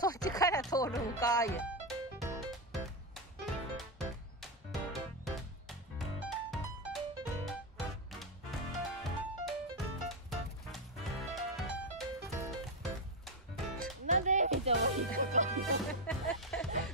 そっちから通るんかい。なんでエミちゃんは引っかかんの？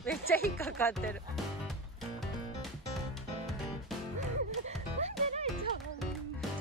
めっちゃ引っかかってる。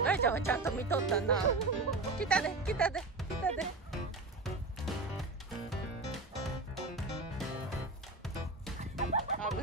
ライちゃんはちゃんと見とったな。来たで来たで来たで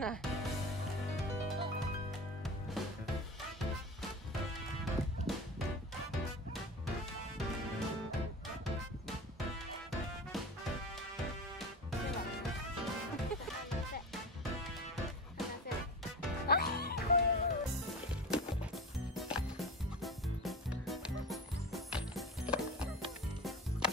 na.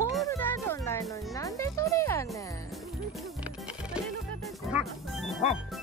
ホールダードないのになんでそれやねん。羽の形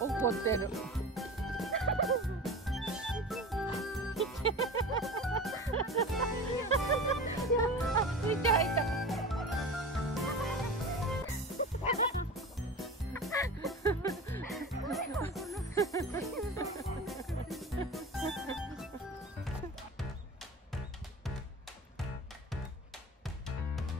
怒ってる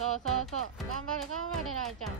そうそうそう。頑張れ頑張れライちゃん。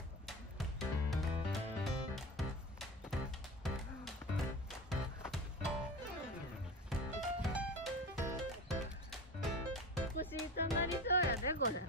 腰痛なりそうやでこれ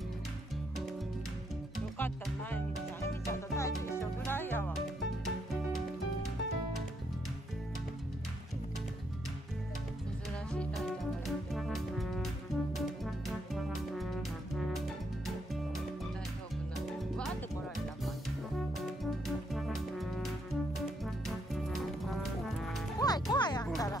怖いやんたら。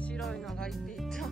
白いのがいていた。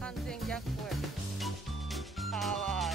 完全逆光や。かわいい。